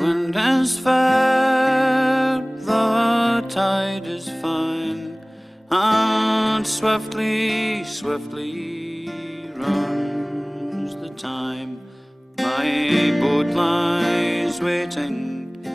wind is fair, the tide is fine, and swiftly, swiftly runs the time. My boat lies waiting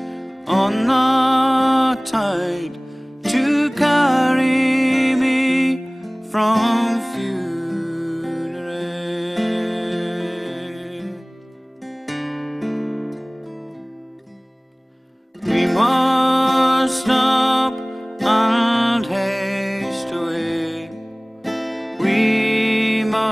on the tide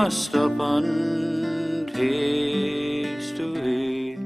Must stop and haste away.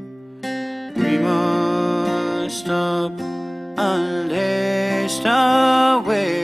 We must stop and haste away.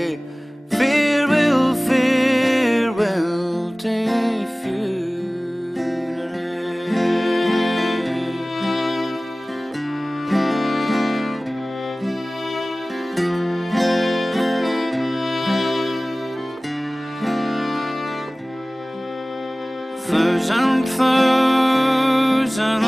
Thousand, thousand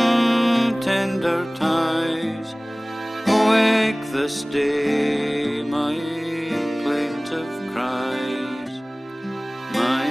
tender ties awake this day my plaintive cries. My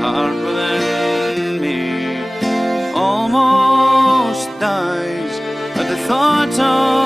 heart within me almost dies at the thought of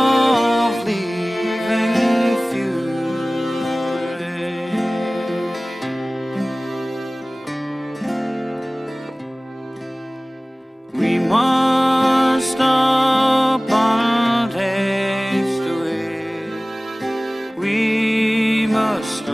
must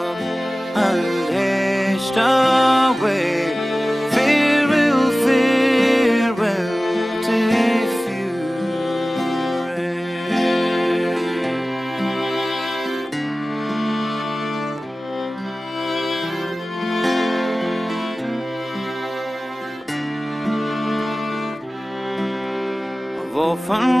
often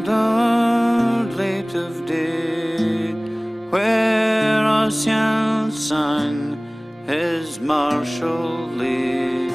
wondered late of day where Ossian sang his martial lay,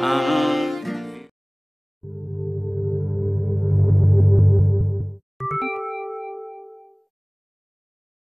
and